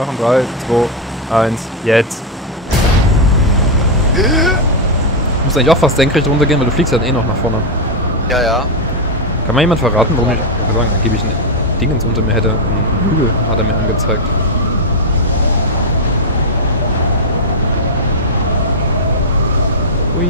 machen. 3, 2, 1, jetzt. Du musst eigentlich auch fast senkrecht runtergehen, weil du fliegst ja eh noch nach vorne. Ja, ja. Kann mal jemand verraten, warum ich, ich sagen, angeblich ein Dingens unter mir hätte, ein Hügel hat er mir angezeigt. Ui.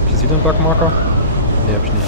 Hab ich jetzt wieder einen Bugmarker? Ne, hab ich nicht.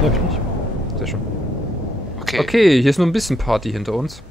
Ne, hab ich nicht. Sehr schön. Okay. Okay, hier ist nur ein bisschen Party hinter uns.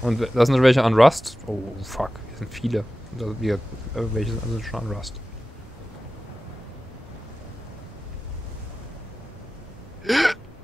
Und da sind welche an Rust. Oh, fuck. Hier sind viele. Wir, äh, welche sind also schon an Rust.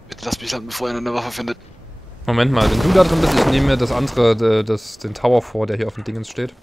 Bitte lass mich landen, bevor er eine Waffe findet. Moment mal, wenn du da drin bist, ich nehme mir das andere, de, das, den Tower vor, der hier auf dem Dingens steht.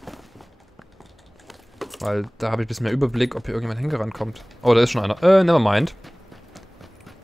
Weil da habe ich ein bisschen mehr Überblick, ob hier irgendjemand hingerannt kommt. Oh, da ist schon einer. Äh, never mind.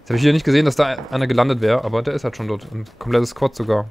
Habe ich hier nicht gesehen, dass da einer gelandet wäre, aber der ist halt schon dort. Ein komplettes Squad sogar.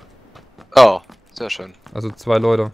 Oh, sehr schön. Also zwei Leute.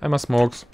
Einmal Smokes.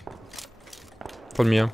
Von mir.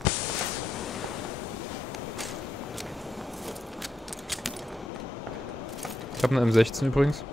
Ich habe eine M16 übrigens.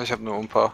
Ich habe nur ein paar.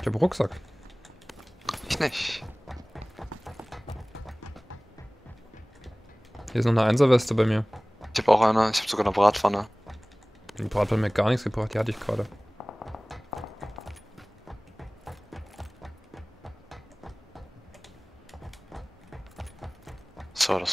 Ich habe Rucksack. Ich nicht. Hier ist noch eine 1er Weste bei mir. Ich habe auch eine. Ich habe sogar eine Bratpfanne. Die Brat hat mir gar nichts gebracht, die hatte ich gerade.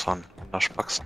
Das waren Wunderspaxen.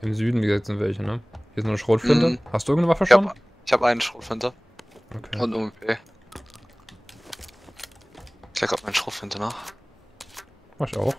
Im Süden, wie gesagt, sind welche, ne? Hier ist noch eine Schrotflinte. Mhm. Hast du irgendeine Waffe Ich schon? habe ich hab einen Schrotflinte Okay. und UMP. Ich leg grad meinen Schrotflinte nach. Mach ich auch.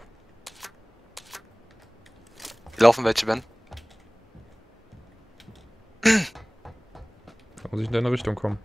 Hier laufen welche, Ben. Da muss ich in deine Richtung kommen.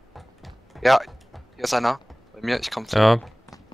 Ja, hier ist einer. Bei mir, ich komme zu. Ja,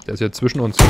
der ist jetzt zwischen uns. Tot.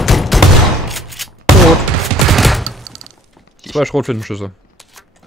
Zwei Schrotflintenschüsse.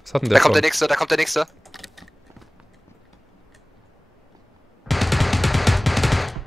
Was hat denn der Da kommt der schon? nächste, da kommt der nächste.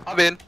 Hab ihn.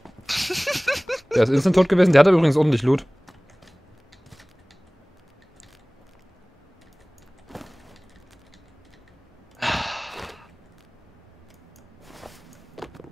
Der ist instant tot gewesen. Der hat übrigens ordentlich Loot.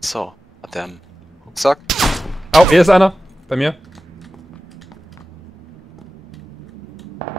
So, hat der einen Rucksack? Au, hier ist einer. Bei mir.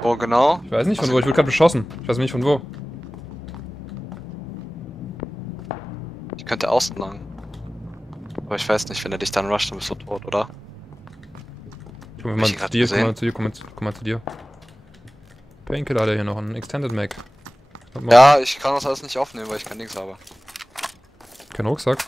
Wo genau? Ich weiß nicht von wo. Ich wurde gerade beschossen. Ich weiß nicht von wo. Ich könnte außen lang. Aber ich weiß nicht, wenn er dich dann rusht, dann bist du tot, oder? Ich komm mal zu dir, komm mal zu dir, komm mal zu, komm mal zu dir. Painkiller hat er hier noch, ein Extended mal Ja, ich kann das alles nicht aufnehmen, weil ich kein Dings habe. Kein Rucksack?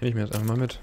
Nehme ich mir jetzt einfach mal mit.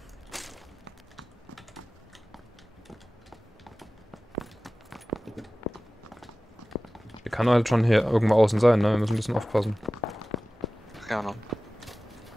Hier kann halt schon hier irgendwo außen sein, ne? Wir müssen ein bisschen aufpassen. Gerne.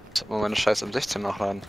Jetzt mal meine scheiß M16 nachladen.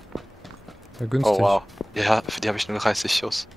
Ja, günstig. Oh wow. Ja, für die habe ich nur 30 Schuss.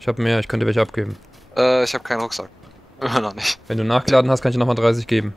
Ich habe mehr, ich könnte welche abgeben. Äh, ich habe keinen Rucksack. Immer noch nicht. Wenn du nachgeladen hast, kann ich dir nochmal 30 geben.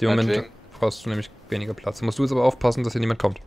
Die Moment. Brauchst du nämlich weniger Platz. Musst du jetzt aber aufpassen, dass hier niemand kommt.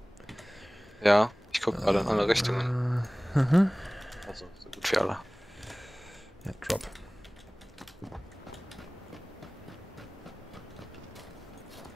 Ja, ich gucke gerade in alle Richtungen. Äh, mhm. Also, so gut wie alle. Ja, drop.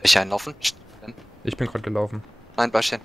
Ich einlaufen? Ben. Ich bin gerade gelaufen. Nein, Bäuschen.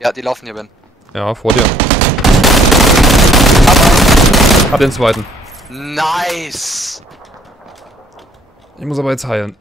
Ja, die laufen hier, Ben. Ja, vor dir. Hab den zweiten. Nice! Ich muss aber jetzt heilen.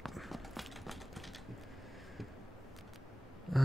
Äh,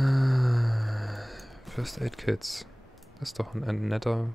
First Aid Kits. Das ist doch ein, netter.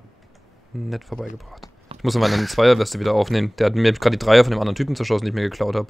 nett vorbeigebracht. Ich muss mal eine Zweierweste wieder aufnehmen. Der hat mir gerade die Dreier von dem anderen Typen zerschossen, die ich mir geklaut habe.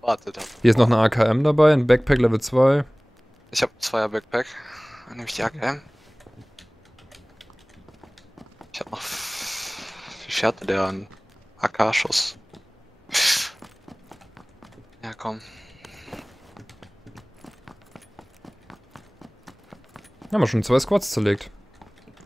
Warte, da. Hier ist noch eine AKM dabei, ein Backpack Level 2. Ich habe zweier Backpack. Dann nehme ich die AKM. Ich habe noch. viel hatte der an AK-Schuss? Ja, komm. Haben wir schon zwei Squads zerlegt.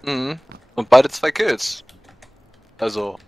Mhm. Und beide zwei Kills. Also.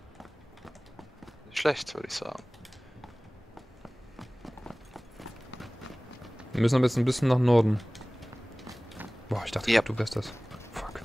Nicht schlecht, würde ich sagen. Wir müssen aber jetzt ein bisschen nach Norden. Boah, ich dachte, Ja. du wärst das. Fuck.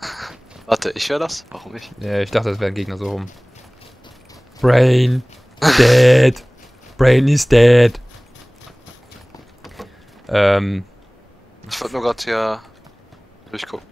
Warte, ich wäre das? Warum ich? Ja, ich dachte, es wären Gegner so rum. Brain. Dead. Brain is dead. Ähm, Ich wollte nur gerade hier durchgucken.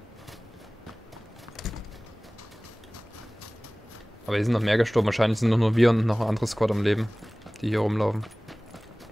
aber hier sind noch mehr gestorben. Wahrscheinlich sind noch nur wir und noch ein anderes Squad am Leben, die hier rumlaufen.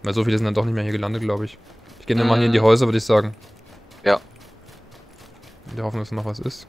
Weil so viele sind dann doch nicht mehr hier gelandet, glaube ich. Ich gehe dann mal hier in die Mhm. Häuser, würde ich sagen. Ja. Der Hoffnung, dass noch was ist.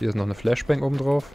Hier ist noch eine Flashbang oben drauf.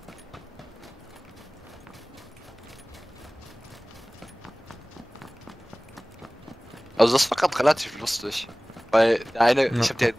Also das war gerade relativ lustig. Weil der eine, Ja. ich hab den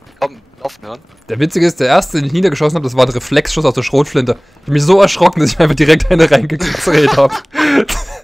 kaum laufen hören. Der Witzige ist, der erste, den ich niedergeschossen habe, das war der Reflexschuss aus der Schrotflinte. Ich hab mich so erschrocken, dass ich mir einfach direkt eine reingedreht habe.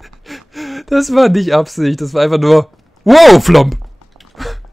das war nicht Absicht, das war einfach nur. Wow, Flomp!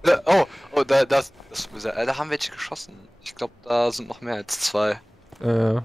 Äh, Oh, oh, da, das, das. Äh, da haben welche geschossen. Ich glaube, da sind noch mehr als zwei. Äh,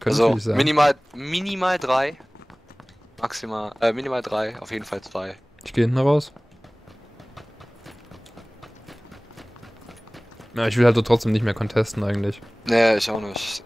könnte also minimal, minimal drei. Maximal, äh, minimal drei, auf jeden Fall zwei. Ich gehe hinten raus. Ja, ich will halt so trotzdem nicht mehr contesten eigentlich. Nee, ich auch nicht.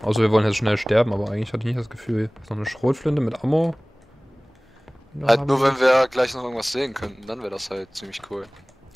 Außer wir wollen jetzt schnell sterben, aber eigentlich hatte ich nicht das Gefühl. Ist noch eine Schrotflinte mit Ammo. Halt nur, wenn wir gleich noch irgendwas sehen könnten, dann wäre das halt ziemlich cool.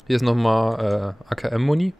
Hier ist nochmal äh, AKM-Muni.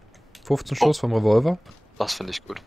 15 Schuss vom Revolver. Das finde ich gut.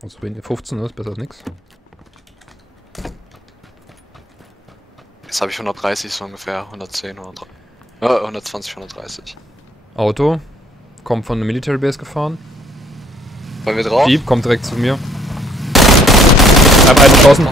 Also wenn ihr 15 ist, besser als nix. Jetzt habe ich 130 so ungefähr, 110, 130. Äh, 120, 130. Auto. Kommt von der Military Base gefahren. Wollen wir drauf? Jeep kommt direkt zu mir. Hab einen geschossen.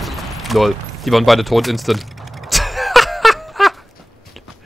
Lol. Die waren beide tot instant.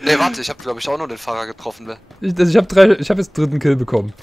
Nee, warte, ich habe glaube ich auch nur den Fahrer getroffen. Ne, Ich, also ich habe drei, ich habe jetzt dritten Kill bekommen.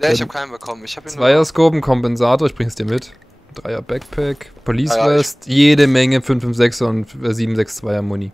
ich habe keinen bekommen. Ich habe ihn Zweierscope, ein Kompensator, ich bring's dir mit. Dreier Backpack, Police Ah ja, ich- Vest, jede Menge 556 und äh, 762er Muni.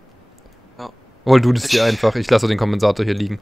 Ja. Hol du das Ich- dir einfach, ich lasse den Kompensator hier liegen.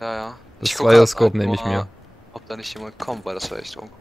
Ja, ja. Das Zweierscope nehme ich mir. Ob da nicht jemand kommt, weil das wäre echt uncool.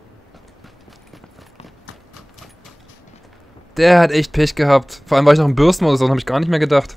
Der hat echt Pech gehabt. Vor allem war ich noch im Bürstenmodus, daran habe ich gar nicht mehr gedacht.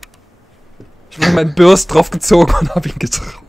Ich habe meinen Bürst draufgezogen und habe ihn getroffen.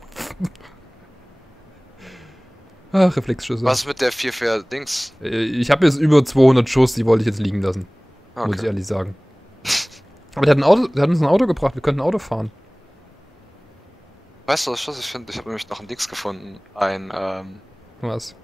Ach, Reflexschüsse. Was mit der 4-4 Dings? Äh, Ich habe jetzt über 200 Schuss, die wollte ich jetzt liegen lassen. Muss ich Okay. ehrlich sagen. Aber der hat, ein Auto, der hat uns ein Auto gebracht, wir könnten ein Auto fahren. Weißt du, was ich finde? Ich habe nämlich noch ein Dings gefunden. Ein ähm, Was?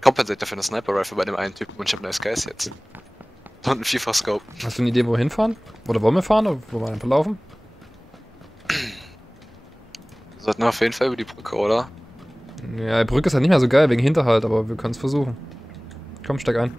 Compensator für eine Sniper Rifle bei dem einen Typen und ich habe eine SKS jetzt. Und ein FIFA Scope. Hast du eine Idee, wo wir hinfahren? Oder wollen wir fahren? Oder wollen wir einfach laufen? Wir sollten auf jeden Fall über die Brücke, oder? Ja, die Brücke ist halt nicht mehr so geil wegen Hinterhalt, aber wir können es versuchen. Komm, steig ein.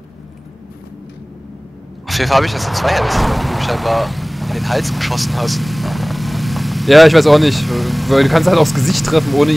Auf jeden Fall habe ich das in zwei Hälften, weil du mich scheinbar in den Hals geschossen hast. Ja, ich weiß auch nicht. Weil du kannst halt aufs Gesicht treffen, ohne,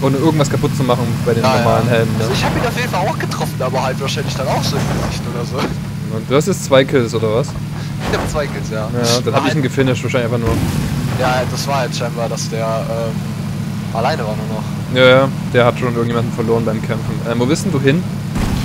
ohne irgendwas kaputt zu machen bei den Ja, normalen ja. Helmen. Ne? Also ich habe ihn auf jeden Fall auch getroffen, aber halt wahrscheinlich dann auch so im Gesicht oder so. Und du hast jetzt zwei Kills, oder was? Ich habe zwei Kills, ja. Ja, dann habe ich ihn gefinisht, wahrscheinlich einfach nur. Ja, das war halt scheinbar, dass der ähm, alleine war nur noch. Ja, ja, der hat schon irgendjemanden verloren beim Kämpfen. Ähm, wo bist denn du hin?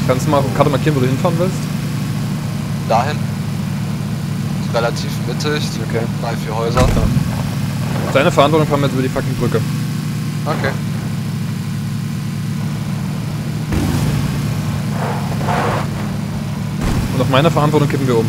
Kannst du mal auf Karte markieren, wo du hinfahren willst? Dahin. Relativ mittig, Okay. drei, vier Häuser. Deine Verantwortung fahren wir jetzt über die fucking Brücke. Okay. Und auf meiner Verantwortung kippen wir um.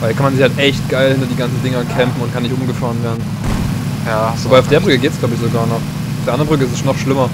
Weil kann man sich halt echt geil hinter die ganzen Dinger campen und kann nicht umgefahren werden. Ja, so. Wobei auf der Brücke geht's glaube ich sogar noch. Auf der anderen Brücke ist es noch schlimmer.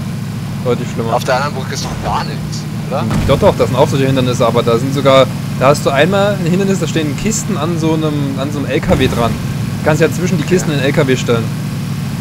Deutlich schlimmer. Auf der anderen Brücke ist doch gar nichts, oder? Doch, doch, das sind auch solche Hindernisse, aber da sind sogar, da hast du einmal ein Hindernis, da stehen Kisten an so einem, an so einem LKW dran. Du kannst ja zwischen die Kisten in den LKW stellen.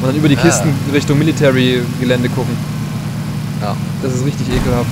Und dann über die Ah. Kisten Richtung Military-Gelände gucken. Ja. Das ist richtig ekelhaft.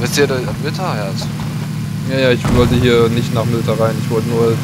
Wisst ihr, der Witter? Ja, also. Ja, ja, ich wollte hier nicht nach Mülter rein. Ich wollte nur.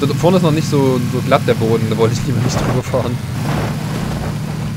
Da vorne ist noch nicht so, so glatt der Boden, da wollte ich lieber nicht drüber fahren.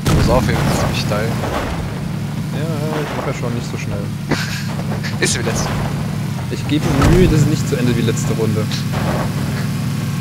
Das ist auf jeden Fall ziemlich steil. Ja, ja, ich mache ja schon nicht so schnell. Ist wie letzte. Ich gebe mir Mühe, das ist nicht zu Ende wie letzte Runde.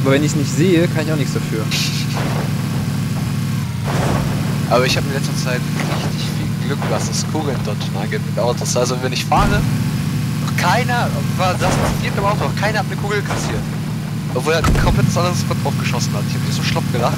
Aber wenn ich es nicht sehe, kann ich auch nichts dafür. Aber ich habe in letzter Zeit richtig viel Glück, was das Kugeln dort angeht mit Autos. Also wenn ich fahre, noch keiner, war das passiert im Auto, noch keiner hat eine Kugel kassiert. Obwohl er ein komplettes anderes Spot drauf geschossen hat. Ich habe mich so schlopp gelacht.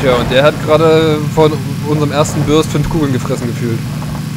Tja, und der hat gerade von unserem ersten Burst fünf Kugeln gefressen gefühlt.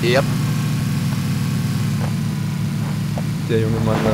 Yep. Der junge Mann da.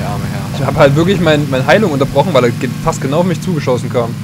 Der arme Herr. Ich habe halt wirklich mein, meine Heilung unterbrochen, weil er fast genau auf mich zugeschossen kam.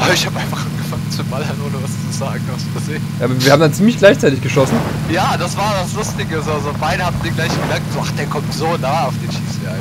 Aber ich habe einfach angefangen zu ballern, ohne was zu sagen, aus Versehen. Ja, Aber wir haben dann ziemlich gleichzeitig geschossen. Ja, das war das Lustige. So, so beide haben den gleich gemerkt, so, ach, der kommt so nah auf den schießen wir ein.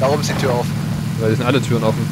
Darum ist die Tür offen. Weil die sind alle Türen offen.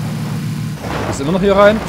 Ist immer noch hier rein?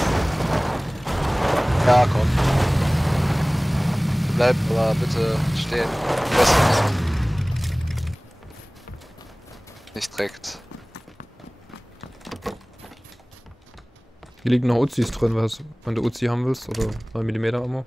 Ja, komm. Bleib aber bitte stehen. Nicht direkt. Hier liegen noch Uzis drin, was, wenn du Uzi haben willst. Oder 9mm Ammo.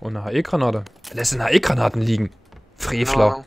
Und eine HE-Granate. Lässt denn HE-Granaten liegen? Frevler.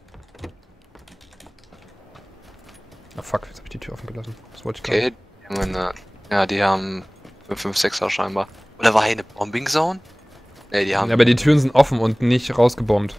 Ah fuck, jetzt habe ich die Tür offen gelassen. Das wollte ich gar Okay, haben eine, ja, die haben 5, 6er scheinbar. Oder war hier eine Bombing Zone? Ne, die haben. Ja, aber die Türen sind offen und nicht rausgebombt.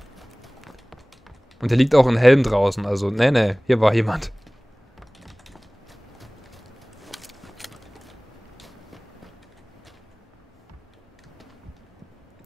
Und hier liegt auch ein Helm draußen, also, nee, nee, hier war jemand.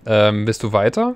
Ähm, bist du weiter?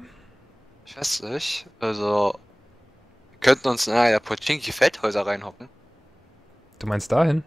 Ich weiß nicht. Also. Wir könnten uns in einer der Pochinki Feldhäuser reinhocken. Du meinst dahin?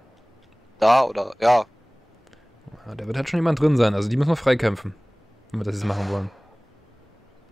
Da oder, ja. Ja, da wird halt schon jemand drin sein, also die müssen wir freikämpfen. Wenn wir das jetzt machen wollen.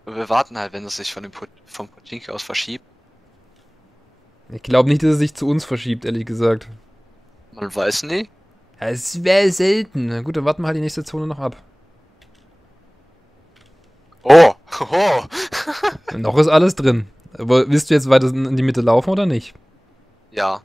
Wir warten halt, wenn es sich von dem Po- vom Pochinki aus verschiebt. Ich glaube nicht, dass es sich zu uns verschiebt, ehrlich gesagt. Man weiß nie. Ja, es wäre selten. Na gut, dann warten wir halt die nächste Zone noch ab. Oh, oh. Noch ist alles drin. Aber willst du jetzt weiter in die Mitte laufen oder nicht? Ja.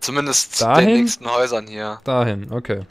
Zumindest zu Dahin? den nächsten Häusern hier. Dahin, okay.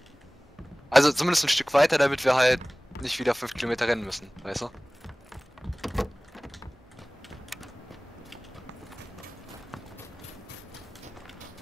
Also zumindest ein Stück weiter, damit wir halt nicht wieder 5 Kilometer rennen müssen, weißt du?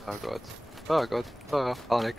Oh Gott. Oh Gott. Oh, Panik.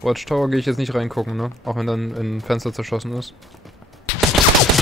Watchtower gehe ich jetzt nicht reingucken, ne? Auch wenn dann ein Fenster zerschossen ist.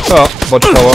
Ja, Watchtower.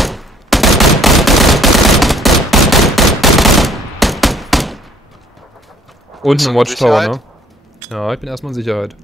Unten Bist im du in Watchtower, ne? Ja, ich bin erstmal in Sicherheit.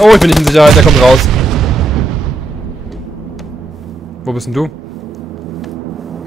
Oh, ich bin nicht in Sicherheit, der kommt raus. Wo bist denn du?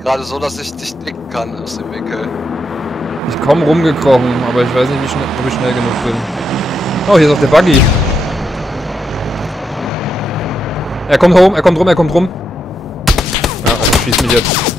Gerade so, dass ich dich dicken kann aus dem Winkel. Ich komme rumgekrochen, aber ich weiß nicht, schnell, ob ich schnell genug bin. Oh, hier ist auch der Buggy. Er kommt rum, er kommt rum, er kommt rum. Ja, also schießt mich jetzt.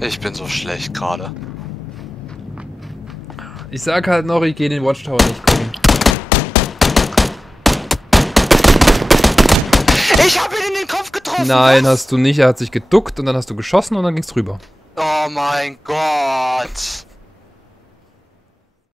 Ich bin so schlecht gerade. Ich sag halt noch, ich gehe den Watchtower nicht gucken. Ich hab ihn in den Kopf getroffen! Nein, was? hast du nicht. Er hat sich geduckt und dann hast du geschossen und dann ging's drüber. Oh mein Gott!